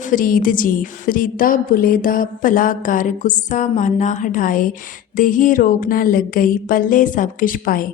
ਫਰੀਦ ਜੀ, ਫਰੀਦਾ ਬੁੱਲੇ ਦਾ ਭਲਾ ਕਰ ਗੁੱਸਾ ਮਾਨਾ ਹਟਾਏ ਦੇਹੀ ਰੋਗ ਨਾ ਲੱਗਈ, ਪੱਲੇ ਸਭ ਕਿਛ ਪਾਏ।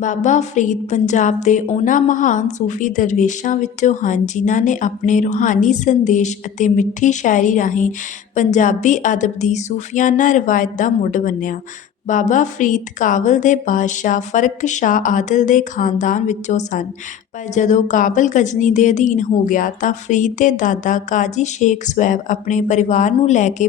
ਬਾਬਾ ਫਰੀਦ ਪੰਜਾਬ ਦੇ ਉਹਨਾਂ ਮਹਾਨ ਸੂਫੀ ਦਰਵੇਸ਼ਾਂ ਵਿੱਚੋਂ ਹਨ ਜਿਨ੍ਹਾਂ ਨੇ ਆਪਣੇ ਰੂਹਾਨੀ ਸੰਦੇਸ਼ ਅਤੇ ਮਿੱਠੀ ਸ਼ਾਇਰੀ ਰਾਹੀਂ ਪੰਜਾਬੀ ਅਦਬ ਦੀ ਸੂਫੀਆਨਾ ਰਵਾਇਤ ਦਾ ਮੁੱਢ ਬੰਨਿਆ। ਬਾਬਾ ਫਰੀਦ ਕਾਬਲ ਦੇ ਬਾਦਸ਼ਾਹ ਫ਼ਰਕ ਸ਼ਾਹ ਆਦਲ ਦੇ ਖਾਨਦਾਨ ਵਿੱਚੋਂ ਸਨ। ਪਰ ਜਦੋਂ ਕਾਬਲ ਗਜ਼ਨੀ ਦੇ ਅਧੀਨ ਹੋ ਗਿਆ ਤਾਂ ਫਰੀਦ ਦੇ ਦਾਦਾ ਕਾਜ਼ੀ ਸ਼ੇਖ ਸਵੈਬ ਆਪਣੇ ਪਰਿਵਾਰ ਨੂੰ ਲੈ ਕੇ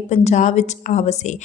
ਪੰਜਾਬ ਵਿੱਚ ਆ ਵਸੇ।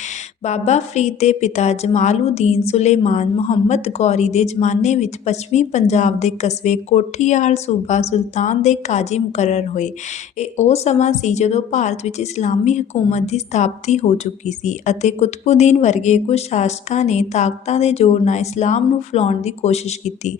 ਬਾਬਾ ਫਰੀਦ ਦੇ ਪਿਤਾ ਜਮਾਲਉਦੀਨ ਸੁਲੇਮਾਨ ਮੁਹੰਮਦ ਗੌਰੀ ਦੇ ਜ਼ਮਾਨੇ ਵਿੱਚ ਪੱਛਮੀ ਪੰਜਾਬ ਦੇ ਕਸਬੇ ਕੋਠੀਆਲ ਸੂਬਾ ਸੁਲਤਾਨ ਦੇ ਕਾਜ਼ੀ ਮੁਕਰਰ ਹੋਏ। ਇਹ ਉਹ ਸਮਾਂ ਸੀ ਜਦੋਂ ਭਾਰਤ ਵਿੱਚ ਇਸਲਾਮੀ ਹਕੂਮਤ ਦੀ ਸਥਾਪਤੀ ਹੋ ਚੁੱਕੀ ਸੀ ਅਤੇ ਕੁਤਬਉੱਦੀਨ ਵਰਗੇ ਕੁਝ ਸ਼ਾਸਕਾਂ ਨੇ ਤਾਕਤਾਂ ਦੇ ਜ਼ੋਰ ਨਾਲ ਇਸਲਾਮ ਨੂੰ ਫੈਲਾਉਣ ਦੀ ਕੋਸ਼ਿਸ਼ ਕੀਤੀ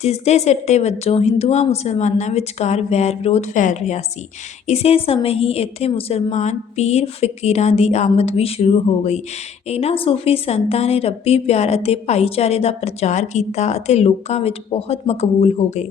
ਜਿਸ ਦੇ ਸਿੱਟੇ ਵਜੋਂ ਹਿੰਦੂਆਂ ਮੁਸਲਮਾਨਾਂ ਵਿਚਕਾਰ ਵੈਰ ਵਿਰੋਧ ਫੈਲ ਰਿਹਾ ਸੀ। ਇਸੇ ਸਮੇਂ ਹੀ ਇੱਥੇ ਮੁਸਲਮਾਨ ਪੀਰ ਫਕੀਰਾਂ ਦੀ ਆਮਦ ਵੀ ਸ਼ੁਰੂ ਹੋ ਗਈ। ਇਹਨਾਂ ਸੂਫੀ ਸੰਤਾਂ ਨੇ ਰੱਬੀ ਪਿਆਰ ਅਤੇ ਭਾਈਚਾਰੇ ਦਾ ਪ੍ਰਚਾਰ ਕੀਤਾ ਅਤੇ ਲੋਕਾਂ ਵਿੱਚ ਬਹੁਤ ਮਕਬੂਲ ਹੋ ਗਏ।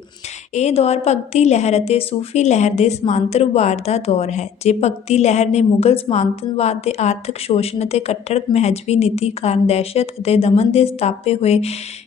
ਇਹ ਦੌਰ ਭਗਤੀ ਲਹਿਰ ਅਤੇ ਸੂਫੀ ਲਹਿਰ ਦੇ ਸਮਾਂਤਰ ਉਭਾਰ ਦਾ ਦੌਰ ਹੈ, ਜੇ ਭਗਤੀ ਲਹਿਰ ਨੇ ਮੁਗਲ ਸਮਾਂਤਰਵਾਦ ਦੇ ਆਰਥਿਕ ਸ਼ੋਸ਼ਣ ਅਤੇ ਕੱਟੜ ਮਹਿਜਵੀ ਨੀਤੀ ਕਾਰਨ ਦਹਿਸ਼ਤ ਅਤੇ ਦਮਨ ਦੇ ਸਥਾਪੇ ਹੋਏ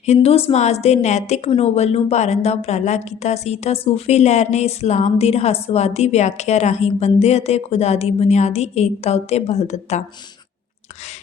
ਹਿੰਦੂ ਸਮਾਜ ਦੇ ਨੈਤਿਕ ਮਨੋਬਲ ਨੂੰ ਭਾਰਨ ਦਾ ਉਪਰਾਲਾ ਕੀਤਾ ਸੀ ਤਾਂ ਸੂਫੀ ਲਹਿਰ ਨੇ ਇਸਲਾਮ ਦੀ ਰਹੱਸਵਾਦੀ ਵਿਆਖਿਆ ਰਾਹੀਂ ਬੰਦੇ ਅਤੇ ਖੁਦਾ ਦੀ ਬੁਨਿਆਦੀ ਏਕਤਾ ਉੱਤੇ ਬਲ ਦਿੱਤਾ।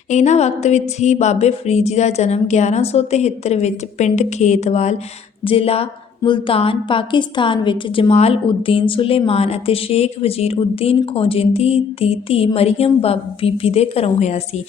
ਇਹਨਾਂ ਵਕਤ ਵਿੱਚ ਹੀ ਬਾਬੇ ਫਰੀਦ ਜੀ ਦਾ ਜਨਮ 1173 ਵਿੱਚ ਪਿੰਡ ਖੇਤਵਾਲ ਜ਼ਿਲ੍ਹਾ ਮੁਲਤਾਨ ਪਾਕਿਸਤਾਨ ਵਿੱਚ ਜਮਾਲ ਉਦੀਨ ਸੁਲੇਮਾਨ ਅਤੇ ਸ਼ੇਖ ਵਜ਼ੀਰ ਉਦੀਨ ਖੋਜਿੰਦੀ ਦੀ ਧੀ ਮਰੀਮ ਬੀਬੀ ਦੇ ਘਰੋਂ ਹੋਇਆ ਸੀ।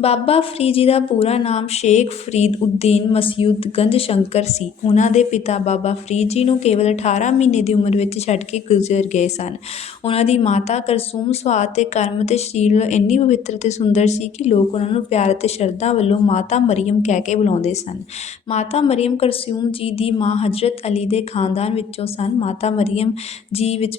ਬਾਬਾ ਫਰੀਦ ਜੀ ਦਾ ਪੂਰਾ ਨਾਮ ਸ਼ੇਖ ਫਰੀਦ ਉਦੀਨ ਮਸਯੂਦ ਗੰਜ ਸ਼ੰਕਰ ਸੀ। ਉਹਨਾਂ ਦੇ ਪਿਤਾ ਬਾਬਾ ਫਰੀਦ ਜੀ ਨੂੰ ਕੇਵਲ 18 ਮਹੀਨੇ ਦੀ ਉਮਰ ਵਿੱਚ ਛੱਡ ਕੇ ਗੁਜ਼ਰ ਗਏ ਸਨ। ਉਹਨਾਂ ਦੀ ਮਾਤਾ ਕਰਸੂਮ ਸੁਆਦ ਤੇ ਕਰਮ ਅਤੇ ਸਰੀਰ ਇੰਨੀ ਪਵਿੱਤਰ ਅਤੇ ਸੁੰਦਰ ਸੀ ਕਿ ਲੋਕ ਉਹਨਾਂ ਨੂੰ ਪਿਆਰ ਅਤੇ ਸ਼ਰਧਾ ਵੱਲੋਂ ਮਾਤਾ ਮਰੀਅਮ ਕਹਿ ਕੇ ਬੁਲਾਉਂਦੇ ਸਨ। ਮਾਤਾ ਮਰੀਅਮ ਕਰਸੂਮ ਜੀ ਦੀ ਮਾਂ ਹਜ਼ਰਤ ਅਲੀ ਦੇ ਖਾਨਦਾਨ ਵਿੱਚੋਂ ਸਨ। ਮਾਤਾ ਮਰੀਅਮ ਜੀ ਵਿੱਚ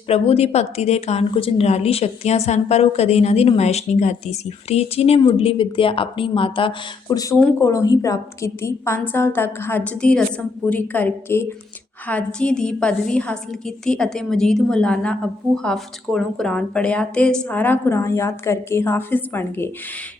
ਪ੍ਰਭੂ ਦੀ ਭਗਤੀ ਦੇ ਕਾਰਨ ਕੁਝ ਨਿਰਾਲੀ ਸ਼ਕਤੀਆਂ ਸਨ, ਪਰ ਉਹ ਕਦੇ ਇਹਨਾਂ ਦੀ ਨੁਮਾਇਸ਼ ਨਹੀਂ ਕਰਦੀ ਸੀ। ਫਰੀਦ ਜੀ ਨੇ ਮੁੱਢਲੀ ਵਿੱਦਿਆ ਆਪਣੀ ਮਾਤਾ ਕੁਰਸੂਮ ਕੋਲੋਂ ਹੀ ਪ੍ਰਾਪਤ ਕੀਤੀ। 5 ਸਾਲ ਤੱਕ ਹੱਜ ਦੀ ਰਸਮ ਪੂਰੀ ਕਰਕੇ ਹਾਜੀ ਦੀ ਪਦਵੀ ਹਾਸਲ ਕੀਤੀ ਅਤੇ ਮਜੀਦ ਮੌਲਾਨਾ ਅੱਬੂ ਹਾਫਜ਼ ਕੋਲੋਂ ਕੁਰਾਨ ਪੜ੍ਹਿਆ ਅਤੇ ਸਾਰਾ ਕੁਰਾਨ ਯਾਦ ਕਰਕੇ ਹਾਫਿਜ਼ ਬਣ ਗਏ।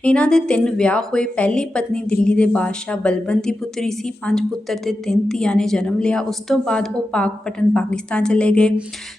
ਇਹਨਾਂ ਦੇ ਤਿੰਨ ਵਿਆਹ ਹੋਏ। ਪਹਿਲੀ ਪਤਨੀ ਦਿੱਲੀ ਦੇ ਬਾਦਸ਼ਾਹ ਬਲਬਨ ਦੀ ਪੁੱਤਰੀ ਸੀ। ਪੰਜ ਪੁੱਤਰ ਅਤੇ ਤਿੰਨ ਧੀਆਂ ਨੇ ਜਨਮ ਲਿਆ। ਉਸ ਤੋਂ ਬਾਅਦ ਉਹ ਪਾਕਪਟਨ ਪਾਕਿਸਤਾਨ ਚਲੇ ਗਏ,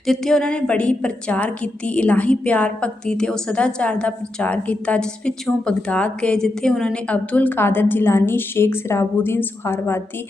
ਜਿੱਥੇ ਉਹਨਾਂ ਨੇ ਬੜੀ ਪ੍ਰਚਾਰ ਕੀਤੀ, ਇਲਾਹੀ ਪਿਆਰ, ਭਗਤੀ ਤੇ ਉਹ ਸਦਾਚਾਰ ਦਾ ਪ੍ਰਚਾਰ ਕੀਤਾ, ਜਿਸ ਪਿੱਛੋਂ ਬਗਦਾਦ ਗਏ, ਜਿੱਥੇ ਉਹਨਾਂ ਨੇ ਅਬਦੁਲ ਕਾਦਰ ਜਿਲਾਨੀ ਸ਼ੇਖ ਸਰਾਬੂਦੀਨ ਸੁਹਾਰਵਾਦੀ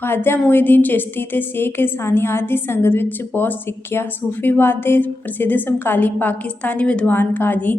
ਖਵਾਜਾ ਮੁਈਦੀਨ ਚਿਸ਼ਤੀ ਅਤੇ ਸ਼ੇਖ ਇਰਸਾਨੀ ਆਦਿ ਦੀ ਸੰਗਤ ਵਿੱਚ ਬਹੁਤ ਸਿੱਖਿਆ। ਸੂਫੀਵਾਦ ਦੇ ਪ੍ਰਸਿੱਧ ਸਮਕਾਲੀ ਪਾਕਿਸਤਾਨੀ ਵਿਦਵਾਨ ਕਾਜ਼ੀ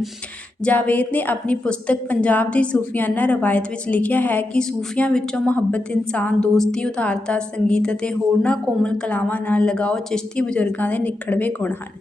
ਜਾਵੇਦ ਨੇ ਆਪਣੀ ਪੁਸਤਕ ਪੰਜਾਬ ਦੀ ਸੂਫੀਆਨਾ ਰਵਾਇਤ ਵਿੱਚ ਲਿਖਿਆ ਹੈ ਕਿ ਸੂਫੀਆਂ ਵਿੱਚੋਂ ਮੁਹੱਬਤ, ਇਨਸਾਨ, ਦੋਸਤੀ, ਉਦਾਰਤਾ, ਸੰਗੀਤ ਅਤੇ ਹੋਰਨਾਂ ਕੋਮਲ ਕਲਾਵਾਂ ਨਾਲ ਲਗਾਓ ਚਿਸ਼ਤੀ ਬਜ਼ੁਰਗਾਂ ਦੇ ਨਿਖੜਵੇਂ ਗੁਣ ਹਨ।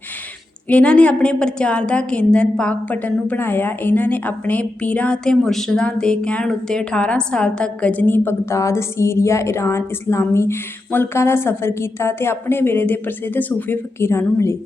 ਇਹਨਾਂ ਨੇ ਆਪਣੇ ਪ੍ਰਚਾਰ ਦਾ ਕੇਂਦਰ ਪਾਕਪਟਨ ਨੂੰ ਬਣਾਇਆ। ਇਹਨਾਂ ਨੇ ਆਪਣੇ ਪੀਰਾਂ ਅਤੇ ਮੁਰਸ਼ਦਾਂ ਦੇ ਕਹਿਣ ਉੱਤੇ 18 ਸਾਲ ਤੱਕ ਗਜ਼ਨੀ ਬਗਦਾਦ, ਸੀਰੀਆ ਈਰਾਨ ਇਸਲਾਮੀ ਮੁਲਕਾਂ ਦਾ ਸਫ਼ਰ ਕੀਤਾ ਅਤੇ ਆਪਣੇ ਵੇਲੇ ਦੇ ਪ੍ਰਸਿੱਧ ਸੂਫੀ ਫਕੀਰਾਂ ਨੂੰ ਮਿਲੇ।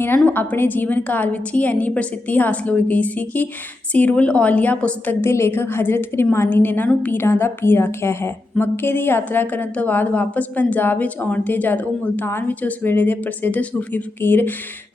ਇਹਨਾਂ ਨੂੰ ਆਪਣੇ ਜੀਵਨ ਕਾਲ ਵਿੱਚ ਹੀ ਇੰਨੀ ਪ੍ਰਸਿੱਧੀ ਹਾਸਲ ਹੋ ਗਈ ਸੀ ਕਿ ਸੀਰੁਲ ਔਲੀਆ ਪੁਸਤਕ ਦੇ ਲੇਖਕ ਹਜ਼ਰਤ ਕਰੀਮਾਨੀ ਨੇ ਇਹਨਾਂ ਨੂੰ ਪੀਰਾਂ ਦਾ ਪੀਰ ਆਖਿਆ ਹੈ। ਮੱਕੇ ਦੀ ਯਾਤਰਾ ਕਰਨ ਤੋਂ ਬਾਅਦ ਵਾਪਸ ਪੰਜਾਬ ਵਿੱਚ ਆਉਣ ਤੇ ਜਦ ਉਹ ਮੁਲਤਾਨ ਵਿੱਚ ਉਸ ਵੇਲੇ ਦੇ ਪ੍ਰਸਿੱਧ ਸੂਫੀ ਫਕੀਰ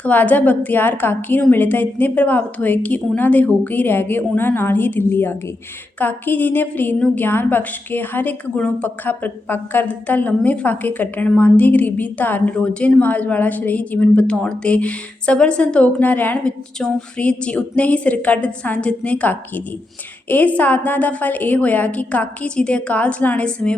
ਖਵਾਜਾ ਬਖਤਿਆਰ ਕਾਕੀ ਨੂੰ ਮਿਲੇ ਤਾਂ ਇਤਨੇ ਪ੍ਰਭਾਵਿਤ ਹੋਏ ਕਿ ਉਹਨਾਂ ਦੇ ਹੋ ਕੇ ਹੀ ਰਹਿ ਗਏ, ਉਹਨਾਂ ਨਾਲ ਹੀ ਦਿੱਲੀ ਆ ਗਏ। ਕਾਕੀ ਜੀ ਨੇ ਫਰੀਦ ਨੂੰ ਗਿਆਨ ਬਖਸ਼ ਕੇ ਹਰ ਇੱਕ ਗੁਣੋਂ ਪੱਖਾ ਪੱਕ ਕਰ ਦਿੱਤਾ, ਲੰਮੇ ਫਾਕੇ ਕੱਟਣ ਮਨ ਦੀ ਗਰੀਬੀ ਧਾਰਨ, ਰੋਜ਼ੇ ਨਮਾਜ਼ ਵਾਲਾ ਸ਼ਰਈ ਜੀਵਨ ਬਿਤਾਉਣ ਤੇ ਸਬਰ ਸੰਤੋਖ ਨਾਲ ਰਹਿਣ ਵਿੱਚੋਂ ਫਰੀਦ ਜੀ ਉਤਨੇ ਹੀ ਸਿਰ ਕੱਢ ਸਨ ਜਿਤਨੇ ਕਾਕੀ ਜੀ। ਇਹ ਸਾਧਨਾ ਦਾ ਫਲ ਇਹ ਹੋਇਆ ਕਿ ਕਾਕੀ ਜੀ ਦੇ ਅਕਾਲ ਚਲਾਣੇ ਸਮੇਂ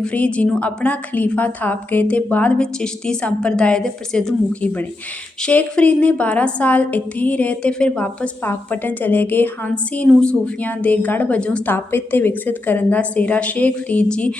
ਫਰੀਦ ਜੀ ਨੂੰ ਆਪਣਾ ਖਲੀਫਾ ਥਾਪ ਗਏ ਤੇ ਬਾਅਦ ਵਿੱਚ ਚਿਸ਼ਤੀ ਸੰਪਰਦਾਇ ਦੇ ਪ੍ਰਸਿੱਧ ਮੁਖੀ ਬਣੇ। ਸ਼ੇਖ ਫਰੀਦ ਨੇ 12 ਸਾਲ ਇੱਥੇ ਹੀ ਰਹੇ ਤੇ ਫਿਰ ਵਾਪਸ ਪਾਕਪਟਨ ਚਲੇ ਗਏ। ਹਾਂਸੀ ਨੂੰ ਸੂਫੀਆਂ ਦੇ ਗੜ ਵਜੋਂ ਸਥਾਪਿਤ ਤੇ ਵਿਕਸਿਤ ਕਰਨ ਦਾ ਸੇਰਾ ਸ਼ੇਖ ਫਰੀਦ ਜੀ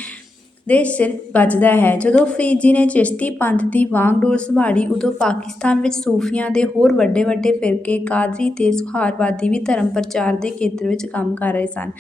ਦੇ ਸਿਰ ਵੱਜਦਾ ਹੈ। ਜਦੋਂ ਫਰੀਦ ਜੀ ਨੇ ਚਿਸ਼ਤੀ ਪੰਥ ਦੀ ਵਾਂਗਡੋਰ ਸੰਭਾਲੀ, ਉਦੋਂ ਪਾਕਿਸਤਾਨ ਵਿੱਚ ਸੂਫੀਆਂ ਦੇ ਹੋਰ ਵੱਡੇ ਵੱਡੇ ਫਿਰਕੇ ਕਾਦਰੀ ਤੇ ਸੁਹਾਰਵਾਦੀ ਵੀ ਧਰਮ ਪ੍ਰਚਾਰ ਦੇ ਖੇਤਰ ਵਿੱਚ ਕੰਮ ਕਰ ਰਹੇ ਸਨ।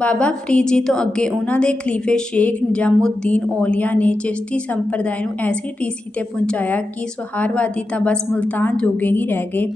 ਬਾਬਾ ਫਰੀਦ ਜੀ ਤੋਂ ਅੱਗੇ ਉਹਨਾਂ ਦੇ ਖਲੀਫੇ ਸ਼ੇਖ ਨਿਜ਼ਾਮੁਦੀਨ ਔਲੀਆ ਨੇ ਚਿਸ਼ਤੀ ਸੰਪਰਦਾਇ ਨੂੰ ਐਸੀ ਟੀਸੀ ਤੇ ਪਹੁੰਚਾਇਆ ਕਿ ਸੁਹਾਰਵਾਦੀ ਤਾਂ ਬਸ ਮੁਲਤਾਨ ਜੋਗੇ ਹੀ ਰਹਿ ਗਏ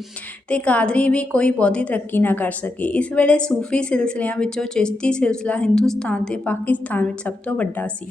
ਤੇ ਕਾਦਰੀ ਵੀ ਕੋਈ ਬਹੁਤੀ ਤਰੱਕੀ ਨਾ ਕਰ ਸਕੇ। ਇਸ ਵੇਲੇ ਸੂਫੀ ਸਿਲਸਿਲਿਆਂ ਵਿੱਚੋਂ ਚਿਸ਼ਤੀ ਸਿਲਸਿਲਾ ਹਿੰਦੁਸਤਾਨ ਤੇ ਪਾਕਿਸਤਾਨ ਵਿੱਚ ਸਭ ਤੋਂ ਵੱਡਾ ਸੀ।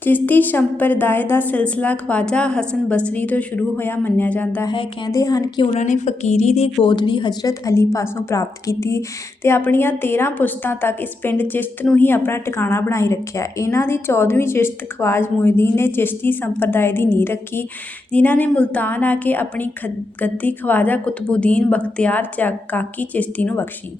ਚਿਸ਼ਤੀ ਸੰਪਰਦਾਇ ਦਾ ਸਿਲਸਿਲਾ ਖਵਾਜਾ ਹਸਨ ਬਸਰੀ ਤੋਂ ਸ਼ੁਰੂ ਹੋਇਆ ਮੰਨਿਆ ਜਾਂਦਾ ਹੈ। ਕਹਿੰਦੇ ਹਨ ਕਿ ਉਹਨਾਂ ਨੇ ਫ਼ਕੀਰੀ ਦੀ ਗੋਦੜੀ ਹਜ਼ਰਤ ਅਲੀ ਪਾਸੋਂ ਪ੍ਰਾਪਤ ਕੀਤੀ ਅਤੇ ਆਪਣੀਆਂ ਤੇਰ੍ਹਾਂ ਪੁਸ਼ਤਾਂ ਤੱਕ ਇਸ ਪਿੰਡ ਚਿਸ਼ਤ ਨੂੰ ਹੀ ਆਪਣਾ ਟਿਕਾਣਾ ਬਣਾਈ ਰੱਖਿਆ। ਇਹਨਾਂ ਦੀ ਚੌਦਵੀਂ ਚਿਸ਼ਤ ਖਵਾਜ ਮੁਈਨੁੱਦੀਨ ਨੇ ਚਿਸ਼ਤੀ ਸੰਪਰਦਾਇ ਦੀ ਨੀਂਹ ਰੱਖੀ, ਜਿਨ੍ਹਾਂ ਨੇ ਮੁਲਤਾਨ ਆ ਕੇ ਆਪਣੀ ਖ, ਗੱਦੀ ਖਵਾਜਾ ਕੁਤਬੁਦੀਨ ਬਖਤਿਆਰ ਚ ਕਾਕੀ ਚਿਸ਼ਤੀ ਨੂੰ ਬਖਸ਼ੀ।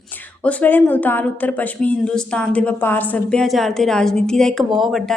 ਉਸ ਵੇਲੇ ਮੁਲਤਾਨ ਉੱਤਰ ਪੱਛਮੀ ਹਿੰਦੁਸਤਾਨ ਦੇ ਵਪਾਰ, ਸੱਭਿਆਚਾਰ ਅਤੇ ਰਾਜਨੀਤੀ ਦਾ ਇੱਕ ਬਹੁਤ ਵੱਡਾ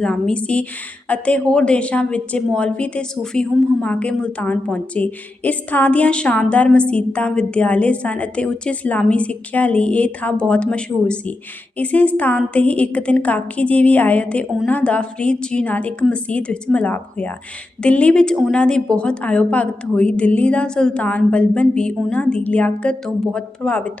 ਇਲਜ਼ਾਮੀ ਸੀ ਅਤੇ ਹੋਰ ਦੇਸ਼ਾਂ ਵਿੱਚ ਮੌਲਵੀ ਤੇ ਸੂਫੀ ਹੁੰਮ ਹੁਮਾ ਕੇ ਮੁਲਤਾਨ ਪਹੁੰਚੇ। ਇਸ ਥਾਂ ਦੀਆਂ ਸ਼ਾਨਦਾਰ ਮਸੀਤਾਂ ਵਿਦਿਆਲੇ ਸਨ ਅਤੇ ਉੱਚ ਇਸਲਾਮੀ ਸਿੱਖਿਆ ਲਈ ਇਹ ਥਾਂ ਬਹੁਤ ਮਸ਼ਹੂਰ ਸੀ। ਇਸੇ ਸਥਾਨ 'ਤੇ ਹੀ ਇੱਕ ਦਿਨ ਕਾਕੀ ਜੀ ਵੀ ਆਏ ਅਤੇ ਉਹਨਾਂ ਦਾ ਫਰੀਦ ਜੀ ਨਾਲ ਇੱਕ ਮਸੀਤ ਵਿੱਚ ਮਿਲਾਪ ਹੋਇਆ। ਦਿੱਲੀ ਵਿੱਚ ਉਹਨਾਂ ਦੀ ਬਹੁਤ ਆਇਓ ਭਗਤ ਹੋਈ। ਦਿੱਲੀ ਦਾ ਸੁਲਤਾਨ ਬਲਬਨ ਵੀ ਉਹਨਾਂ ਦੀ ਲਿਆਕਤ ਤੋਂ ਬਹੁਤ ਪ੍ਰਭਾਵਿਤ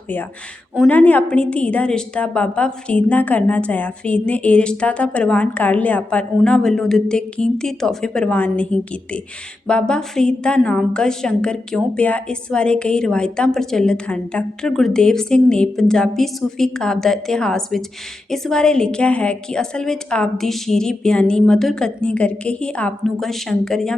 ਹੋਇਆ। ਉਹਨਾਂ ਨੇ ਆਪਣੀ ਧੀ ਦਾ ਰਿਸ਼ਤਾ ਬਾਬਾ ਫਰੀਦ ਨਾਲ ਕਰਨਾ ਚਾਹਿਆ। ਫਰੀਦ ਨੇ ਇਹ ਰਿਸ਼ਤਾ ਤਾਂ ਪ੍ਰਵਾਨ ਕਰ ਲਿਆ ਪਰ ਉਹਨਾਂ ਵੱਲੋਂ ਦਿੱਤੇ ਕੀਮਤੀ ਤੋਹਫ਼ੇ ਪ੍ਰਵਾਨ ਨਹੀਂ ਕੀਤੇ। ਬਾਬਾ ਫਰੀਦ ਦਾ ਨਾਮ ਗੜ੍ਹਸ਼ੰਕਰ ਕਿਉਂ ਪਿਆ? ਇਸ ਬਾਰੇ ਕਈ ਰਵਾਇਤਾਂ ਪ੍ਰਚਲਿਤ ਹਨ। ਡਾਕਟਰ ਗੁਰਦੇਵ ਸਿੰਘ ਨੇ ਪੰਜਾਬੀ ਸੂਫੀ ਕਾਵਿ ਦਾ ਇਤਿਹਾਸ ਵਿੱਚ ਇਸ ਬਾਰੇ ਲਿਖਿਆ ਹੈ ਕਿ ਅਸਲ ਵਿੱਚ ਆਪ ਦੀ ਸ਼ੀਰੀ ਬਿਆਨੀ ਮਧੁਰ ਕਥਨੀ ਕਰਕੇ ਹੀ ਆਪ ਨੂੰ ਗੜ੍ਹਸ਼ੰਕਰ ਜਾਂ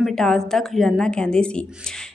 ਮਿਟਾਸ ਦਾ ਖਜ਼ਾਨਾ ਕਹਿੰਦੇ ਸੀ।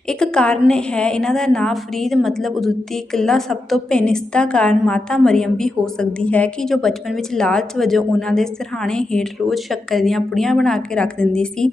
ਇੱਕ ਕਾਰਨ ਹੈ ਇਹਨਾਂ ਦਾ ਨਾਂ ਫਰੀਦ ਮਤਲਬ ਉਦੁੱਤੀ ਕਿੱਲਾ। ਸਭ ਤੋਂ ਭਿੰਨ ਇਸ ਦਾ ਕਾਰਨ ਮਾਤਾ ਮਰੀਅਮ ਵੀ ਹੋ ਸਕਦੀ ਹੈ ਕਿ ਜੋ ਬਚਪਨ ਵਿੱਚ ਲਾਲਚ ਵਜੋਂ ਉਹਨਾਂ ਦੇ ਸਿਰਹਾਣੇ ਹੇਠ ਰੋਜ਼ ਸ਼ੱਕਰ ਦੀਆਂ ਪੁੜੀਆਂ ਬਣਾ ਕੇ ਰੱਖ ਦਿੰਦੀ ਸੀ।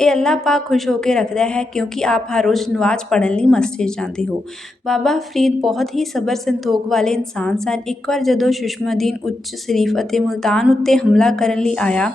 ਇਹ ਅੱਲਾਹ ਪਾਕ ਖੁਸ਼ ਹੋ ਕੇ ਰੱਖਦਾ ਹੈ ਕਿਉਂਕਿ ਆਪ ਹਰ ਰੋਜ਼ ਨਵਾਜ਼ ਪੜ੍ਹਨ ਲਈ ਮਸਜਿਦ ਜਾਂਦੇ ਹੋ। ਬਾਬਾ ਫਰੀਦ ਬਹੁਤ ਹੀ ਸਬਰ ਸੰਤੋਖ ਵਾਲੇ ਇਨਸਾਨ ਸਨ। ਇੱਕ ਵਾਰ ਜਦੋਂ ਸੁਸ਼ਮਦੀਨ ਉੱਚ ਸ਼ਰੀਫ ਅਤੇ ਮੁਲਤਾਨ ਉੱਤੇ ਹਮਲਾ ਕਰਨ ਲਈ ਆਇਆ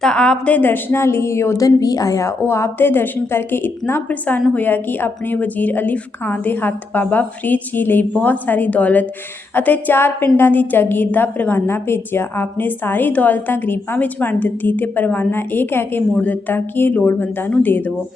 ਤਾਂ ਆਪ ਦੇ ਦਰਸ਼ਨਾਂ ਲਈ ਯੋਧਨ ਵੀ ਆਇਆ। ਉਹ ਆਪ ਦੇ ਦਰਸ਼ਨ ਕਰਕੇ ਇਤਨਾ ਪ੍ਰਸੰਨ ਹੋਇਆ ਕਿ ਆਪਣੇ ਵਜ਼ੀਰ ਅਲਿਫ ਖਾਨ ਦੇ ਹੱਥ ਬਾਬਾ ਫਰੀਦ ਜੀ ਲਈ ਬਹੁਤ ਸਾਰੀ ਦੌਲਤ ਅਤੇ ਚਾਰ ਪਿੰਡਾਂ ਦੀ ਜਾਗੀਰ ਦਾ ਪ੍ਰਵਾਨਾ ਭੇਜਿਆ। ਆਪ ਨੇ ਸਾਰੀ ਦੌਲਤਾਂ ਗਰੀਬਾਂ ਵਿੱਚ ਵੰਡ ਦਿੱਤੀ ਤੇ ਪਰਵਾਨਾ ਇਹ ਕਹਿ ਕੇ ਮੋੜ ਦਿੱਤਾ ਕਿ ਇਹ ਲੋੜਵੰਦਾਂ ਨੂੰ ਦੇ ਦੇਵੋ।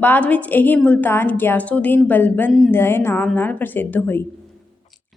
ਬਾਅਦ ਵਿੱਚ ਇਹ ਮੁਲਤਾਨ ਗਿਆਸੁਦੀਨ ਬਲਬਨ ਦੇ ਨਾਮ ਨਾਲ ਪ੍ਰਸਿੱਧ ਹੋਈ।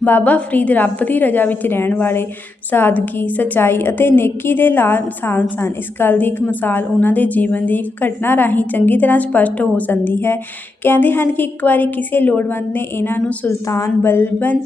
ਬਾਬਾ ਫਰੀਦ ਰੱਬ ਦੀ ਰਜ਼ਾ ਵਿੱਚ ਰਹਿਣ ਵਾਲੇ ਸਾਦਗੀ, ਸੱਚਾਈ ਅਤੇ ਨੇਕੀ ਦੇ ਲਾਲ ਸਨ। ਇਸ ਗੱਲ ਦੀ ਇੱਕ ਮਿਸਾਲ ਉਹਨਾਂ ਦੇ ਜੀਵਨ ਦੀ ਇੱਕ ਘਟਨਾ ਰਾਹੀਂ ਚੰਗੀ ਤਰ੍ਹਾਂ ਸਪਸ਼ਟ ਹੋ ਜਾਂਦੀ ਹੈ। ਕਹਿੰਦੇ ਹਨ ਕਿ ਇੱਕ ਵਾਰੀ ਕਿਸੇ ਲੋੜਵੰਦ ਨੇ ਇਹਨਾਂ ਨੂੰ ਸੁਲਤਾਨ ਬਲਬਨ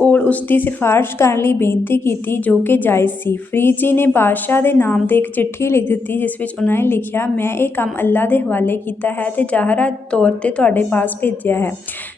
ਕੋਲ ਉਸ ਦੀ ਸਿਫਾਰਸ਼ ਕਰਨ ਲਈ ਬੇਨਤੀ ਕੀਤੀ, ਜੋ ਕਿ ਜਾਇਜ਼ ਸੀ। ਫਰੀਦ ਜੀ ਨੇ ਬਾਦਸ਼ਾਹ ਦੇ ਨਾਮ 'ਤੇ ਇੱਕ ਚਿੱਠੀ ਲਿਖ ਦਿੱਤੀ, ਜਿਸ ਵਿੱਚ ਉਹਨਾਂ ਨੇ ਲਿਖਿਆ, ਮੈਂ ਇਹ ਕੰਮ ਅੱਲਾ ਦੇ ਹਵਾਲੇ ਕੀਤਾ ਹੈ ਅਤੇ ਜ਼ਾਹਰਾ ਤੌਰ 'ਤੇ ਤੁਹਾਡੇ ਪਾਸ ਭੇਜਿਆ ਹੈ।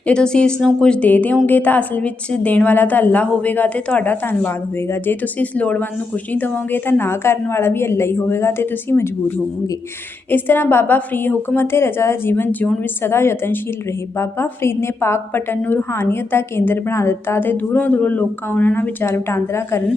ਜੇ ਤੁਸੀਂ ਇਸ ਨੂੰ ਕੁਝ ਦੇ ਦਿਓਗੇ ਤਾਂ ਅਸਲ ਵਿੱਚ ਦੇਣ ਵਾਲਾ ਤਾਂ ਅੱਲਾ ਹੋਵੇਗਾ ਅਤੇ ਤੁਹਾਡਾ ਧੰਨਵਾਦ ਹੋਵੇਗਾ। ਜੇ ਤੁਸੀਂ ਇਸ ਲੋੜਵੰਦ ਨੂੰ ਕੁਝ ਨਹੀਂ ਦੇਵੋਗੇ ਤਾਂ ਨਾ ਕਰਨ ਵਾਲਾ ਵੀ ਅੱਲਾ ਹੀ ਹੋਵੇਗਾ ਅਤੇ ਤੁਸੀਂ ਮਜਬੂਰ ਹੋਵੋਗੇ। ਇਸ ਤਰ੍ਹਾਂ ਬਾਬਾ ਫਰੀਦ ਹੁਕਮ ਅਤੇ ਰਜ਼ਾ ਦਾ ਜੀਵਨ ਜਿਉਣ ਵਿੱਚ ਸਦਾ ਯਤਨਸ਼ੀਲ ਰਹੇ। ਬਾਬਾ ਫਰੀਦ ਨੇ ਪਾਕ ਪਟਨ ਨੂੰ ਰੂਹਾਨੀਅਤ ਦਾ ਕੇਂਦਰ ਬਣਾ ਦਿੱਤਾ ਅਤੇ ਦੂਰੋਂ ਦੂਰੋਂ ਲੋਕਾਂ ਉਹਨਾਂ ਨਾਲ ਵਿਚਾਰ ਵਟਾਂਦਰਾ ਕਰਨ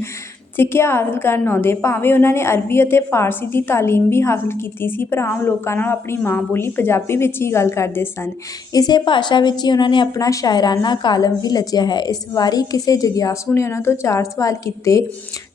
ਸਿੱਖਿਆ ਹਾਸਲ ਕਰਨ ਆਉਂਦੇ। ਭਾਵੇਂ ਉਹਨਾਂ ਨੇ ਅਰਬੀ ਅਤੇ ਫਾਰਸੀ ਦੀ ਤਾਲੀਮ ਵੀ ਹਾਸਲ ਕੀਤੀ ਸੀ, ਪਰ ਆਮ ਲੋਕਾਂ ਨਾਲ ਆਪਣੀ ਮਾਂ ਬੋਲੀ ਪੰਜਾਬੀ ਵਿੱਚ ਹੀ ਗੱਲ ਕਰਦੇ ਸਨ। ਇਸੇ ਭਾਸ਼ਾ ਵਿੱਚ ਹੀ ਉਹਨਾਂ ਨੇ ਆਪਣਾ ਸ਼ਾਇਰਾਨਾ ਕਾਲਮ ਵੀ ਰਚਿਆ ਹੈ। ਇਸ ਵਾਰੀ ਕਿਸੇ ਜਗਿਆਸੂ ਨੇ ਉਹਨਾਂ ਤੋਂ ਚਾਰ ਸਵਾਲ ਕੀਤੇ,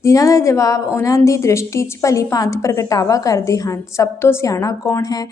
ਜਿਨ੍ਹਾਂ ਦਾ ਜਵਾਬ ਉਹਨਾਂ ਦੀ ਦ੍ਰਿਸ਼ਟੀ 'ਚ ਭਲੀ ਭਾਂਤ ਪ੍ਰਗਟਾਵਾ ਕਰਦੇ ਹਨ। ਸਭ ਤੋਂ ਸਿਆਣਾ ਕੌਣ ਹੈ?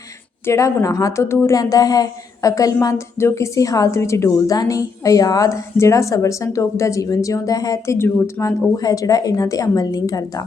ਜਿਹੜਾ ਗੁਨਾਹਾਂ ਤੋਂ ਦੂਰ ਰਹਿੰਦਾ ਹੈ, ਅਕਲਮੰਦ ਜੋ ਕਿਸੇ ਹਾਲਤ ਵਿੱਚ ਡੋਲਦਾ ਨਹੀਂ, ਅਯਾਦ ਜਿਹੜਾ ਸਬਰ ਸੰਤੋਖ ਦਾ ਜੀਵਨ ਜਿਉਂਦਾ ਹੈ ਅਤੇ ਜ਼ਰੂਰਤਮੰਦ ਉਹ ਹੈ ਜਿਹੜਾ ਇਹਨਾਂ 'ਤੇ ਅਮਲ ਨਹੀਂ ਕਰਦਾ।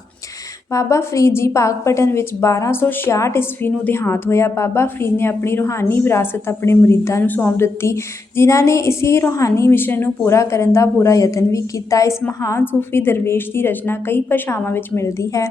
ਬਾਬਾ ਫਰੀਦ ਜੀ ਪਾਕਪਟਨ ਵਿੱਚ 1266 ਈਸਵੀ ਨੂੰ ਦੇਹਾਂਤ ਹੋਇਆ। ਬਾਬਾ ਫਰੀਦ ਨੇ ਆਪਣੀ ਰੂਹਾਨੀ ਵਿਰਾਸਤ ਆਪਣੇ ਮੁਰੀਦਾਂ ਨੂੰ ਸੌਂਪ ਦਿੱਤੀ, ਜਿਨ੍ਹਾਂ ਨੇ ਇਸੇ ਰੂਹਾਨੀ ਮਿਸ਼ਨ ਨੂੰ ਪੂਰਾ ਕਰਨ ਦਾ ਪੂਰਾ ਯਤਨ ਵੀ ਕੀਤਾ। ਇਸ ਮਹਾਨ ਸੂਫੀ ਦਰਵੇਸ਼ ਦੀ ਰਚਨਾ ਕਈ ਭਾਸ਼ਾਵਾਂ ਵਿੱਚ ਮਿਲਦੀ ਹੈ।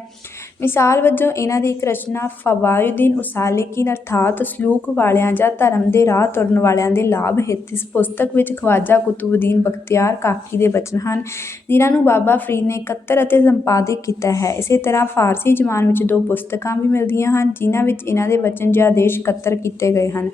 ਮਿਸਾਲ ਵਜੋਂ ਇਹਨਾਂ ਦੀ ਇੱਕ ਰਚਨਾ ਫਵਾਇਦਿਨ ਉਸਾਲਿਕੀਨ ਅਰਥਾਤ ਸਲੂਕ ਵਾਲਿਆਂ ਜਾਂ ਧਰਮ ਦੇ ਰਾਹ ਤੁਰਨ ਵਾਲਿਆਂ ਦੇ ਲਾਭ ਹਿੱਤ ਇਸ ਪੁਸਤਕ ਵਿੱਚ ਖਵਾਜਾ ਕੁਤਬੁੱਦੀਨ ਬਖਤਿਆਰ ਕਾਕੀ ਦੇ ਬਚਨ ਹਨ, ਜਿਨ੍ਹਾਂ ਨੂੰ ਬਾਬਾ ਫਰੀਦ ਨੇ ਇਕੱਤਰ ਅਤੇ ਸੰਪਾਦਿਤ ਕੀਤਾ ਹੈ। ਇਸੇ ਤਰ੍ਹਾਂ ਫਾਰਸੀ ਜ਼ਬਾਨ ਵਿੱਚ ਦੋ ਪੁਸਤਕਾਂ ਵੀ ਮਿਲਦੀਆਂ ਹਨ, ਜਿਨ੍ਹਾਂ ਵਿੱਚ ਇਹਨਾਂ ਦੇ ਵਚਨ ਜਾਂ ਆਦੇਸ਼ ਇਕੱਤਰ ਕੀਤੇ ਗਏ ਹਨ।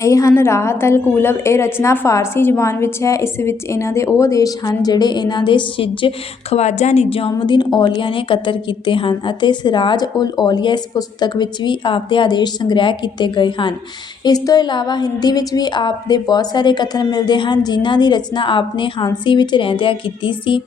ਇਹ ਹਨ ਰਾਹਤ ਅਲ ਕੁਲਬ। ਇਹ ਰਚਨਾ ਫਾਰਸੀ ਜ਼ਬਾਨ ਵਿੱਚ ਹੈ। ਇਸ ਵਿੱਚ ਇਹਨਾਂ ਦੇ ਉਹ ਆਦੇਸ਼ ਹਨ ਜਿਹੜੇ ਇਹਨਾਂ ਦੇ ਸ਼ਿਜ ਖਵਾਜਾ ਨਿਜ਼ਾਮੁਦੀਨ ਔਲੀਆ ਨੇ ਇਕੱਤਰ ਕੀਤੇ ਹਨ ਅਤੇ ਸਿਰਾਜ ਉਲ ਔਲੀਆ ਇਸ ਪੁਸਤਕ ਵਿੱਚ ਵੀ ਆਪ ਦੇ ਆਦੇਸ਼ ਸੰਗ੍ਰਹਿ ਕੀਤੇ ਗਏ ਹਨ। ਇਸ ਤੋਂ ਇਲਾਵਾ ਹਿੰਦੀ ਵਿੱਚ ਵੀ ਆਪ ਦੇ ਬਹੁਤ ਸਾਰੇ ਕਥਨ ਮਿਲਦੇ ਹਨ ਜਿਨ੍ਹਾਂ ਦੀ ਰਚਨਾ ਆਪ ਨੇ ਹਾਂਸੀ ਵਿੱਚ ਰਹਿੰਦਿਆਂ ਕੀਤੀ ਸੀ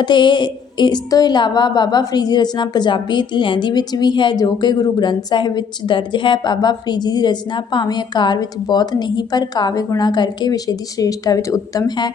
ਅਤੇ ਇਹ ਇਸ ਤੋਂ ਇਲਾਵਾ ਬਾਬਾ ਫਰੀਦ ਦੀ ਰਚਨਾ ਪੰਜਾਬੀ ਲਹਿੰਦੀ ਵਿੱਚ ਵੀ ਹੈ, ਜੋ ਕਿ ਗੁਰੂ ਗ੍ਰੰਥ ਸਾਹਿਬ ਵਿੱਚ ਦਰਜ ਹੈ। ਬਾਬਾ ਫਰੀਦ ਜੀ ਦੀ ਰਚਨਾ ਭਾਵੇਂ ਆਕਾਰ ਵਿੱਚ ਬਹੁਤ ਨਹੀਂ, ਪਰ ਕਾਵਿ ਗੁਣਾਂ ਕਰਕੇ ਵਿਸ਼ੇ ਦੀ ਸ੍ਰੇਸ਼ਟਤਾ ਵਿੱਚ ਉੱਤਮ ਹੈ।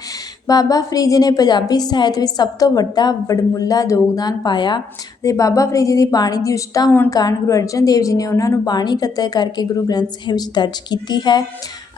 ਬਾਬਾ ਫਰੀਦ ਜੀ ਨੇ ਪੰਜਾਬੀ ਸਾਹਿਤ ਵਿੱਚ ਸਭ ਤੋਂ ਵੱਡਾ ਵਡਮੁੱਲਾ ਯੋਗਦਾਨ ਪਾਇਆ ਅਤੇ ਬਾਬਾ ਫਰੀਦ ਜੀ ਦੀ ਬਾਣੀ ਦੀ ਉਚਤਾ ਹੋਣ ਕਾਰਨ ਗੁਰੂ ਅਰਜਨ ਦੇਵ ਜੀ ਨੇ ਉਹਨਾਂ ਨੂੰ ਬਾਣੀ ਇਕੱਤਰ ਕਰਕੇ ਗੁਰੂ ਗ੍ਰੰਥ ਸਾਹਿਬ ਵਿੱਚ ਦਰਜ ਕੀਤੀ ਹੈ।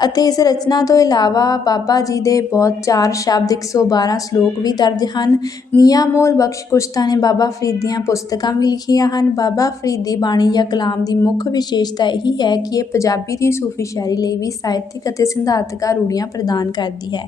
ਅਤੇ ਇਸ ਰਚਨਾ ਤੋਂ ਇਲਾਵਾ ਬਾਬਾ ਜੀ ਦੇ ਬਹੁਤ ਚਾਰ ਸ਼ਬਦ, ਇੱਕ ਸੌ ਬਾਰ੍ਹਾਂ ਸਲੋਕ ਵੀ ਦਰਜ ਹਨ। ਮੀਆਂ ਮੌਲ ਬਖਸ਼ ਕੁਸ਼ਤਾ ਨੇ ਬਾਬਾ ਫਰੀਦ ਦੀਆਂ ਪੁਸਤਕਾਂ ਵੀ ਲਿਖੀਆਂ ਹਨ। ਬਾਬਾ ਫਰੀਦ ਦੀ ਬਾਣੀ ਜਾਂ ਕਲਾਮ ਦੀ ਮੁੱਖ ਵਿਸ਼ੇਸ਼ਤਾ ਇਹੀ ਹੈ ਕਿ ਇਹ ਪੰਜਾਬੀ ਦੀ ਸੂਫੀ ਸ਼ਾਇਰੀ ਲਈ ਵੀ ਸਾਹਿਤਕ ਅਤੇ ਸਿਧਾਂਤਕ ਰੂੜੀਆਂ ਪ੍ਰਦਾਨ ਕਰਦੀ ਹੈ।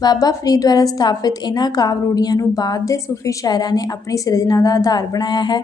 ਬਾਬਾ ਫਰੀਦ ਦੁਆਰਾ ਸਥਾਪਿਤ ਇਹਨਾਂ ਕਾਵਿ ਰੂੜੀਆਂ ਨੂੰ ਬਾਅਦ ਦੇ ਸੂਫੀ ਸ਼ਾਇਰਾਂ ਨੇ ਆਪਣੀ ਸਿਰਜਣਾ ਦਾ ਆਧਾਰ ਬਣਾਇਆ ਹੈ।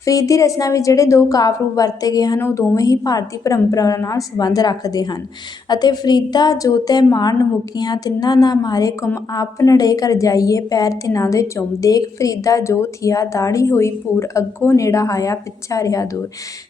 ਫਰੀਦ ਦੀ ਰਚਨਾ ਵਿੱਚ ਜਿਹੜੇ ਦੋ ਕਾਵਿ ਰੂਪ ਵਰਤੇ ਗਏ ਹਨ, ਉਹ ਦੋਵੇਂ ਹੀ ਭਾਰਤੀ ਪਰੰਪਰਾ ਨਾਲ ਸੰਬੰਧ ਰੱਖਦੇ ਹਨ ਅਤੇ ਫਰੀਦਾ, ਜੋ ਤੈ ਮਾਣ ਮੁਕੀਆਂ, ਤਿੰਨਾਂ ਨਾ ਮਾਰੇ ਕੁਮ ਆਪ ਨੜੇ ਕਰ ਜਾਈਏ, ਪੈਰ ਤਿੰਨਾਂ ਦੇ ਚੁੰਮ। ਦੇਖ ਫਰੀਦਾ, ਜੋ ਥੀਆ, ਦਾੜੀ ਹੋਈ ਭੂਰ, ਅੱਗੋਂ ਨੇੜਾ ਆਇਆ, ਪਿੱਛਾ ਰਿਹਾ ਦੂਰ।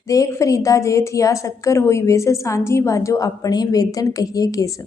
ਦੇਖ ਫਰੀਦਾ, ਜੇ ਥੀਆ, ਸ਼ੱਕਰ ਹੋਈ ਵਿਸ, ਸਾਂਝੀ ਬਾਜੋ ਆਪਣੇ, ਵੇਦਨ ਕਹੀਏ ਕਿਸ।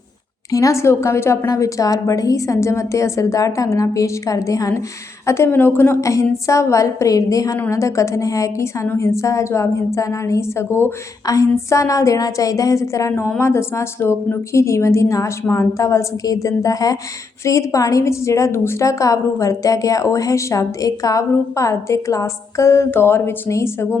ਇਹਨਾਂ ਸਲੋਕਾਂ ਵਿੱਚ ਆਪਣਾ ਵਿਚਾਰ ਬੜੇ ਹੀ ਸੰਜਮ ਅਤੇ ਅਸਰਦਾਰ ਢੰਗ ਨਾਲ ਪੇਸ਼ ਕਰਦੇ ਹਨ ਅਤੇ ਮਨੁੱਖ ਨੂੰ ਅਹਿੰਸਾ ਵੱਲ ਪ੍ਰੇਰਦੇ ਹਨ। ਉਹਨਾਂ ਦਾ ਕਥਨ ਹੈ ਕਿ ਸਾਨੂੰ ਹਿੰਸਾ ਦਾ ਜਵਾਬ ਹਿੰਸਾ ਨਾਲ ਨਹੀਂ, ਸਗੋਂ ਅਹਿੰਸਾ ਨਾਲ ਦੇਣਾ ਚਾਹੀਦਾ ਹੈ। ਇਸੇ ਤਰ੍ਹਾਂ ਨੌਵਾਂ, ਦਸਵਾਂ ਸਲੋਕ ਮਨੁੱਖੀ ਜੀਵਨ ਦੀ ਨਾਸ਼ਮਾਨਤਾ ਵੱਲ ਸੰਕੇਤ ਦਿੰਦਾ ਹੈ। ਫਰੀਦ ਬਾਣੀ ਵਿੱਚ ਜਿਹੜਾ ਦੂਸਰਾ ਕਾਵਿ ਰੂਪ ਵਰਤਿਆ ਗਿਆ, ਉਹ ਹੈ ਸ਼ਬਦ। ਇਹ ਕਾਵਿ ਰੂਪ ਭਾਰਤ ਦੇ ਕਲਾਸੀਕਲ ਦੌਰ ਵਿੱਚ ਨਹੀਂ, ਸਗੋਂ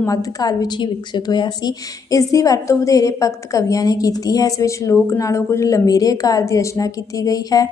ਮੱਧਕਾਲ ਵਿੱਚ ਹੀ ਵਿਕਸਿਤ ਹੋਇਆ ਸੀ। ਇਸ ਦੀ ਵਰਤੋਂ ਵਧੇਰੇ ਭਗਤ ਕਵੀਆਂ ਨੇ ਕੀਤੀ ਹੈ। ਇਸ ਵਿੱਚ ਲੋਕ ਨਾਲੋਂ ਕੁਝ ਲੰਮੇਰੇ ਕਾਲ ਦੀ ਰਚਨਾ ਕੀਤੀ ਗਈ ਹੈ।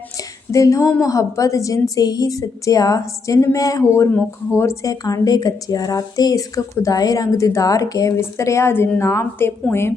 ਦਿਲੋਂ ਮੁਹੱਬਤ ਜਿਨ ਸੇਹੀ ਸੱਚਿਆ, ਜਿਨ ਮੈਂ ਹੋਰ ਮੁਖ, ਹੋਰ ਸਹਿ ਕਾਂਡੇ ਕੱਚਿਆ। ਰਾਤੇ ਇਸ਼ਕ ਖੁਦਾਏ ਰੰਗ ਦੀਦਾਰ ਕੇ ਵਿਸਤਰਿਆ, ਜਿਨ ਨਾਮ ਤੇ ਭੂਏ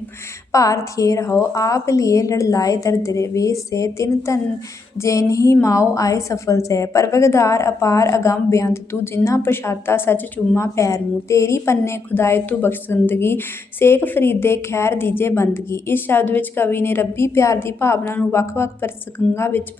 ਭਾਰ ਥੀਏ ਰਹੋ ਆਪ ਲਿਏ ਲੜਲਾਏ ਦਰ ਦਰਵੇਸ਼ ਸੇ ਤਿਨ ਧਨ ਜੇ ਨਹੀਂ ਮਾਓ ਆਏ ਸਫਲ ਸੇ ਪਰਵਗਦਾਰ ਅਪਾਰ ਅਗੰਮ ਬੇਅੰਤ ਤੂੰ, ਜਿਨ੍ਹਾਂ ਪਛਾਤਾ ਸੱਚ ਚੁੰਮਾ ਪੈਰ ਨੂੰ ਤੇਰੀ ਪੰਨੇ ਖੁਦਾਏ ਤੂੰ ਬਖਸ਼ੰਦਗੀ ਸੇਖ ਫਰੀਦੇ ਖੈਰ ਦੀਜੇ ਬੰਦਗੀ। ਇਸ ਸ਼ਬਦ ਵਿੱਚ ਕਵੀ ਨੇ ਰੱਬੀ ਪਿਆਰ ਦੀ ਭਾਵਨਾ ਨੂੰ ਵੱਖ-ਵੱਖ ਪ੍ਰਸੰਗਾਂ ਵਿੱਚ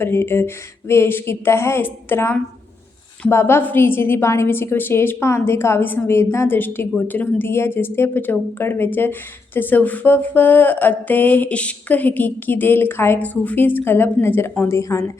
ਪੇਸ਼ ਕੀਤਾ ਹੈ। ਇਸ ਤਰ੍ਹਾਂ ਬਾਬਾ ਫਰੀਦ ਜੀ ਦੀ ਬਾਣੀ ਵਿੱਚ ਇੱਕ ਵਿਸ਼ੇਸ਼ ਭਾਂਤ ਦੇ ਕਾਵਿ ਸੰਵੇਦਨਾ ਦ੍ਰਿਸ਼ਟੀ ਗੋਚਰ ਹੁੰਦੀ ਹੈ, ਜਿਸ ਦੇ ਪਿਛੋਕੜ ਵਿੱਚ ਤਸੱਵੁਫ ਅਤੇ ਇਸ਼ਕ ਹਕੀਕੀ ਦੇ ਲਿਖਾਇਕ ਸੂਫੀ ਕਲਬ ਨਜ਼ਰ ਆਉਂਦੇ ਹਨ।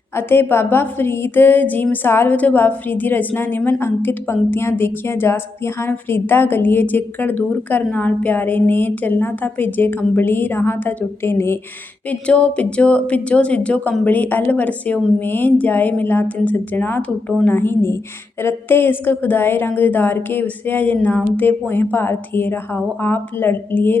ਅਤੇ ਬਾਬਾ ਫਰੀਦ, ਜੀ ਮਿਸਾਲ ਵਜੋਂ ਬਾਬਾ ਫਰੀਦ ਦੀ ਰਚਨਾ ਨਿਮਨ ਅੰਕਿਤ ਪੰਕਤੀਆਂ ਦੇਖੀਆਂ ਜਾ ਸਕਦੀਆਂ ਹਨ। ਫਰੀਦਾ ਗਲੀਏ ਜੇਕਰ ਦੂਰ ਕਰ ਨਾਲ ਪਿਆਰੇ ਨੇ ਚੱਲਾਂ ਤਾਂ ਭਿੱਜੇ ਕੰਬਲੀ, ਰਾਹਾਂ ਤਾਂ ਟੁੱਟੇ ਨੇ। ਭਿੱਜੋ ਭਿੱਜੋ ਭਿੱਜੋ ਸਿੱਜੋ ਕੰਬਲੀ, ਅਲ ਵਰਸਿਓ ਮੈਂ, ਜਾਏ ਮਿਲਾ ਤਿਨ ਸੱਜਣਾ, ਟੂਟੋ ਨਾਹੀ ਨੇ। ਰੱਤੇ ਇਸਕ ਖੁਦਾਏ ਰੰਗ ਦਿਦਾਰ ਕੇ ਵਿਸਰਿਆ, ਜੇ ਨਾਮ ਤੇ ਭੋਏ ਭਾਰ ਥੀਏ ਰਹਾਓ। ਆਪ ਲੜ ਲਿਏ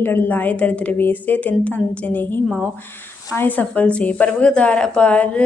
ਲੜ ਲਾਏ ਦਰ ਦਰਵੇਸ਼ ਸੇ ਤਿਨ ਧਨ ਜੇ ਮਾਓ। ਆਏ ਸਫਲ ਸੇ। ਪਰਵਗਦਾਰ ਅਪਾਰ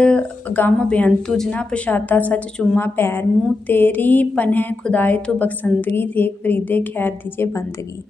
ਗਮ ਬੇਅੰਤੂ ਜਿਨਾ ਪਛਾਤਾ ਸੱਚ ਚੁੰਮਾ ਪੈਰ, ਮੂੰਹ ਤੇਰੀ ਪਨਹਿ ਖੁਦਾਏ ਤੂੰ ਬਖਸ਼ੰਦਗੀ, ਦੇਖ ਫਰੀਦੇ ਖੈਰ ਦੀਜੇ ਬੰਦਗੀ।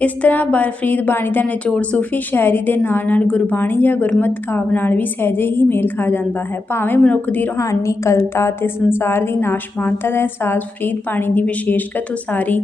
ਇਸ ਤਰ੍ਹਾਂ ਬਰਫਰੀਦ ਬਾਣੀ ਦਾ ਨਿਚੋੜ ਸੂਫੀ ਸ਼ਾਇਰੀ ਦੇ ਨਾਲ ਨਾਲ ਗੁਰਬਾਣੀ ਜਾਂ ਗੁਰਮਤਿ ਕਾਵਿ ਨਾਲ ਵੀ ਸਹਿਜੇ ਹੀ ਮੇਲ ਖਾ ਜਾਂਦਾ ਹੈ। ਭਾਵੇਂ ਮਨੁੱਖ ਦੀ ਰੂਹਾਨੀ ਕਲਤਾ ਅਤੇ ਸੰਸਾਰ ਦੀ ਨਾਸ਼ਮਾਨਤਾ ਦਾ ਅਹਿਸਾਸ ਫਰੀਦ ਬਾਣੀ ਦੀ ਵਿਸ਼ੇਸ਼ਕਤ ਉਸਾਰੀ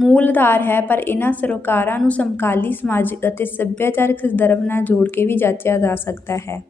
ਮੂਲ ਆਧਾਰ ਹੈ, ਪਰ ਇਹਨਾਂ ਸਰੋਕਾਰਾਂ ਨੂੰ ਸਮਕਾਲੀ ਸਮਾਜਿਕ ਅਤੇ ਸੱਭਿਆਚਾਰਕ ਸੰਦਰਭ ਨਾਲ ਜੋੜ ਕੇ ਵੀ ਜਾਚਿਆ ਜਾ ਸਕਦਾ ਹੈ।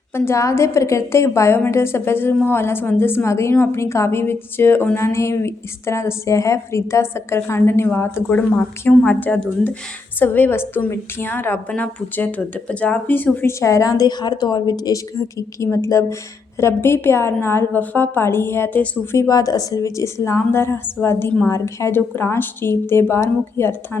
ਪੰਜਾਬ ਦੇ ਪ੍ਰਕਿਰਤਿਕ ਬਾਇਓਮੈਂਟਲ ਸੱਭਿਆਚਾਰਕ ਮਾਹੌਲ ਨਾਲ ਸੰਬੰਧਿਤ ਸਮੱਗਰੀ ਨੂੰ ਆਪਣੀ ਕਾਵਿ ਵਿੱਚ ਉਹਨਾਂ ਨੇ ਇਸ ਤਰ੍ਹਾਂ ਦੱਸਿਆ ਹੈ, ਫਰੀਦਾ, ਸ਼ੱਕਰਖੰਡ, ਨਿਵਾਤ, ਗੁੜ, ਮਾਖਿਓ, ਮਾਝਾ, ਦੁੰਦ ਸੱਵੇ ਵਸਤੂ, ਮਿੱਠੀਆਂ, ਰੱਬ ਨਾ ਪੂਜੈ ਤੁਧ। ਪੰਜਾਬੀ ਸੂਫੀ ਸ਼ਾਇਰਾਂ ਦੇ ਹਰ ਦੌਰ ਵਿੱਚ ਇਸ਼ਕ ਹਕੀਕੀ ਮਤਲਬ ਰੱਬੀ ਪਿਆਰ ਨਾਲ ਵਫਾ ਪਾਲੀ ਹੈ ਅਤੇ ਸੂਫੀਵਾਦ ਅਸਲ ਵਿੱਚ ਇਸਲਾਮ ਦਾ ਰਹੱਸਵਾਦੀ ਮਾਰਗ ਹੈ, ਜੋ ਕੁਰਾਨ ਸ਼ਰੀਫ ਦੇ ਬਾਹਰਮੁਖੀ ਅਰਥਾਂ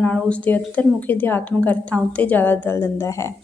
ਨਾਲੋਂ ਉਸਦੇ ਅੰਤਰਮੁਖੀ ਅਧਿਆਤਮਕ ਅਰਥਾਂ ਉੱਤੇ ਜ਼ਿਆਦਾ ਦਲ ਦਿੰਦਾ ਹੈ।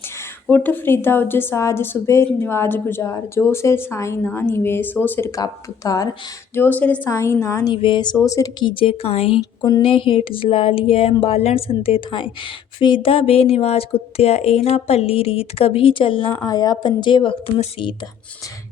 ਉੱਠ ਫਰੀਦਾ ਉਜ ਸਾਜ ਸੁਬੇ ਨਿਵਾਜ ਗੁਜ਼ਾਰ। ਜੋ ਸਿਰ ਸਾਈ ਨਾ ਨਿਵੇ, ਸੋ ਸਿਰ ਕੱਪ ਉਤਾਰ। ਜੋ ਸਿਰ ਸਾਈ ਨਾ ਨਿਵੇ, ਸੋ ਸਿਰ ਕੀਜੇ ਕਾਏ। ਕੁੰਨੇ ਹੇਠ ਜਲਾ ਬਾਲਣ ਸੰਤੇ ਥਾਏ। ਫਰੀਦਾ ਬੇਨਿਵਾਜ ਕੁੱਤਿਆ ਇਹ ਨਾ ਭੱਲੀ ਰੀਤ, ਕਭੀ ਚੱਲਣਾ ਆਇਆ ਪੰਜੇ ਵਕਤ ਮਸੀਤ।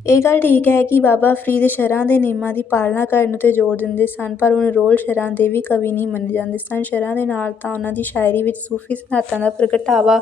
ਇਹ ਗੱਲ ਠੀਕ ਹੈ ਕਿ ਬਾਬਾ ਫਰੀਦ ਸ਼ਰ੍ਹਾਂ ਦੇ ਨਿਯਮਾਂ ਦੀ ਪਾਲਣਾ ਕਰਨ ਉੱਤੇ ਜ਼ੋਰ ਦਿੰਦੇ ਸਨ, ਪਰ ਉਹ ਨਿਰੋਲ ਸ਼ਰ੍ਹਾਂ ਦੇ ਵੀ ਕਵੀ ਨਹੀਂ ਮੰਨੇ ਜਾਂਦੇ ਸਨ। ਸ਼ਰ੍ਹਾਂ ਦੇ ਨਾਲ ਤਾਂ ਉਹਨਾਂ ਦੀ ਸ਼ਾਇਰੀ ਵਿੱਚ ਸੂਫੀ ਸਿਧਾਂਤਾਂ ਦਾ ਪ੍ਰਗਟਾਵਾ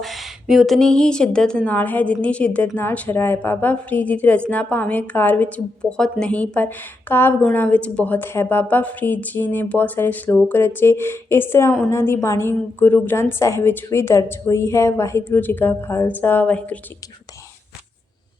ਵੀ ਉਤਨੀ ਹੀ ਸ਼ਿੱਦਤ ਨਾਲ ਹੈ ਜਿੰਨੀ ਸ਼ਿੱਦਤ ਨਾਲ ਸ਼ਰ੍ਹਾਂ ਹੈ। ਬਾਬਾ ਫਰੀਦ ਜੀ ਦੀ ਰਚਨਾ ਭਾਵੇਂ ਆਕਾਰ ਵਿੱਚ ਬਹੁਤ ਨਹੀਂ, ਪਰ ਕਾਵਿ ਗੁਣਾਂ ਵਿੱਚ ਬਹੁਤ ਹੈ। ਬਾਬਾ ਫਰੀਦ ਜੀ ਨੇ ਬਹੁਤ ਸਾਰੇ ਸ਼ਲੋਕ ਰਚੇ। ਇਸ ਤਰ੍ਹਾਂ ਉਹਨਾਂ ਦੀ ਬਾਣੀ ਗੁਰੂ ਗ੍ਰੰਥ ਸਾਹਿਬ ਵਿੱਚ ਵੀ ਦਰਜ ਹੋਈ ਹੈ। ਵਾਹਿਗੁਰੂ ਜੀ ਕਾ ਖਾਲਸਾ, ਵਾਹਿਗੁਰੂ ਜੀ ਕੀ ਫਤਿਹ।